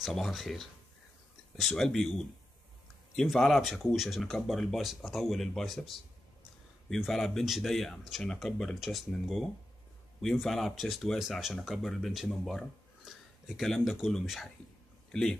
صباح الخير. السؤال بيقول ينفع ألعب شاكوش عشان أكبر ال biceps أطول ال biceps؟ وينفع ألعب bench ضيق عشان أكبر ال chest من جوه؟ وينفع ألعب chest واسع عشان أكبر ال bench من بره؟ الكلام ده كله مش حقيقي. ليه؟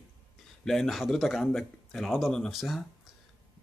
لأن حضرتك عندك العضلة نفسها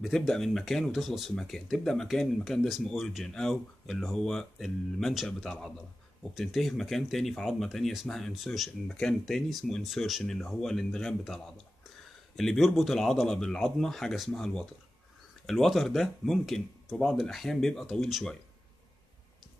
بتبدأ من مكان وتخلص في مكان. تبدأ مكان المكان ده اسمه origin أو اللي هو المنشأ بتاع العضلة. وبتنتهي في مكان تاني في عظمة تانية اسمها insertion المكان تاني اسمه insertion اللي هو الاندغام بتاع العضلة. اللي بيربط العضلة بالعظمة حاجة اسمها الوتر. الوتر ده ممكن في بعض الأحيان بيبقى طويل شوية.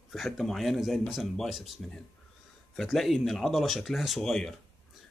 في حتة معينة زي مثلا ال biceps من هنا. فتلاقي إن العضلة شكلها صغير.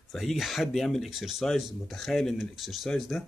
فهيجي حد يعمل exercise متخيل إن ال exercise ده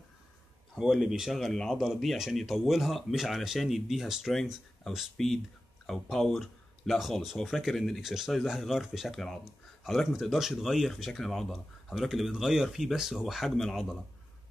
هو اللي بيشغل العضلة دي عشان يطولها مش علشان يديها strength أو speed أو power لا خالص. هو فاكر إن ال exercise ده هيغير في شكل العضلة. حضرتك ما تقدرش تغير في شكل العضلة. حضرتك اللي بتغير فيه بس هو حجم العضلة.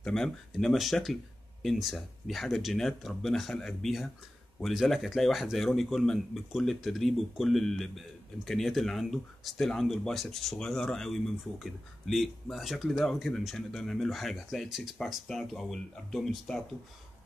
تمام؟ إنما الشكل انسى. دي حاجة جينات ربنا خلقك بيها. ولذلك هتلاقي واحد زي روني كولمان بكل التدريب وبكل ال- الإمكانيات اللي عنده still عنده ال biceps صغيرة قوي من فوق كده. ليه؟ ما شكل ده كده مش هنقدر نعمل له حاجة. هتلاقي ال six packs بتاعته أو الابدومينز بتاعته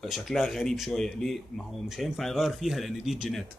شكلها غريب شوية. ليه؟ ما هو مش هينفع يغير فيها لأن دي جينات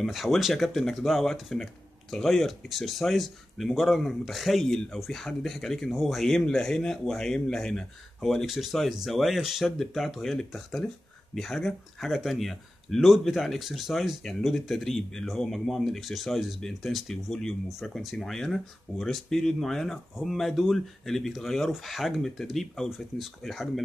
فما تحاولش يا كابتن إنك تضيع وقت في إنك تغير exercise لمجرد إنك متخيل أو في حد ضحك عليك إن هو هيملى هنا وهيملى هنا. هو ال exercise زوايا الشد بتاعته هي اللي بتختلف. دي حاجة. حاجة تانية ال load بتاع ال exercise يعني load التدريب اللي هو مجموعة من ال exercises ب intensity و volume و frequency معينة و rest period معينة هم دول اللي بيتغيروا في حجم التدريب أو ال fitness حجم ال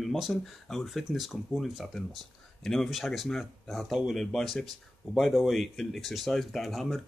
muscle أو ال fitness component بتاعت ال muscle. إنما مفيش حاجة اسمها هطول ال biceps. و by the way ال exercise بتاع ال hammer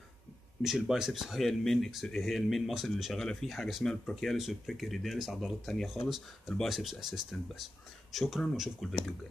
مش ال biceps هي ال main هي ال main muscle اللي شغالة فيه. حاجة اسمها ال brachialis وال brachioradialis عضلات تانية خالص ال biceps assistant بس. شكرا وأشوفكم الفيديو الجاي.